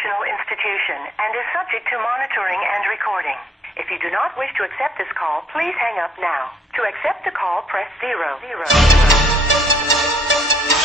correctional institution and is subject to monitoring and recording. If you do not wish to accept this call, please hang up now. To accept the call, press zero. Zero.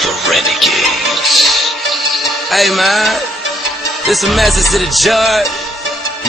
The Renegades. Hey man, this a message to the judge,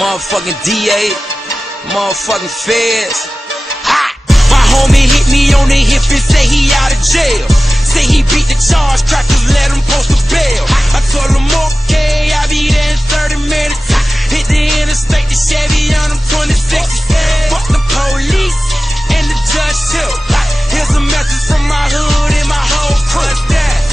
motherfucking DA, motherfucking feds. Ha! My homie hit me on the hip and say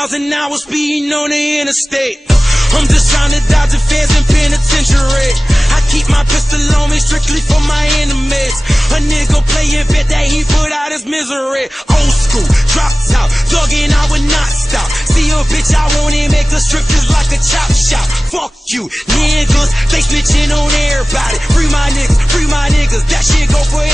miles an hour speeding on the interstate. I'm just trying to dodge the and penitentiary. I keep my pistol on me strictly for my enemies. A nigga playing bet that he put out his misery. Old school, dropped out, thugging, I would not stop. See a bitch, I want it, make the strip just like a chop shop. Fuck you, niggas, they snitching on everybody.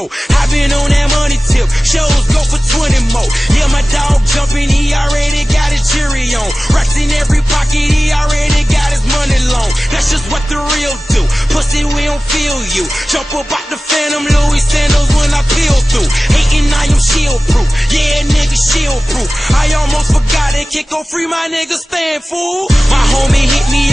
Zo. I been on that money tip, shows go for 20 more. Yeah, my dog jumping, he already got his jury on. Racks in every pocket, he already got his money long. That's just what the real do. Pussy, we don't feel you. Jump up out the phantom, Louis sandals when I peel through. Hating, I am shield proof. Yeah, nigga, shield proof. I almost forgot it. Kick on free, my nigga, stand fool. My homie hit me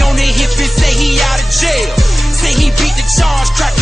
on the hip and say he out of jail. Say he beat the charge, crackers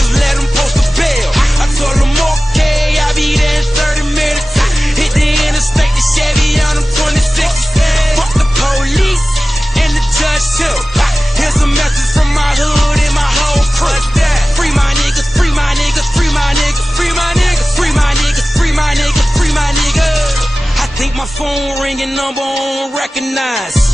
phone ringing number on recognize.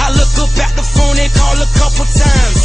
I look up at the phone and call a couple times.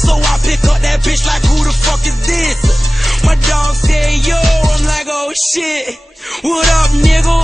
So I pick up that bitch like who the fuck is this? My dog say, yo, I'm like oh shit. What up nigga?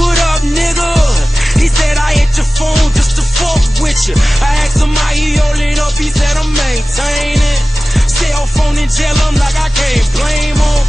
What up nigga? He said I hit your phone just to fuck with you. I asked him how he holding up, he said I'm maintaining. Cell phone in jail, I'm like I can't blame him.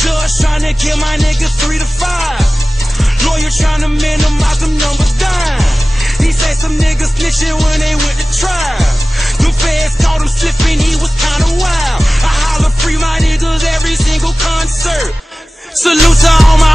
Just trying to kill my niggas three to five. Lawyer trying to minimize them numbers. He some niggas snitching when they went to trial. Feds caught him slipping, he was kinda wild. I holler free my niggas every single concert. Salute to all my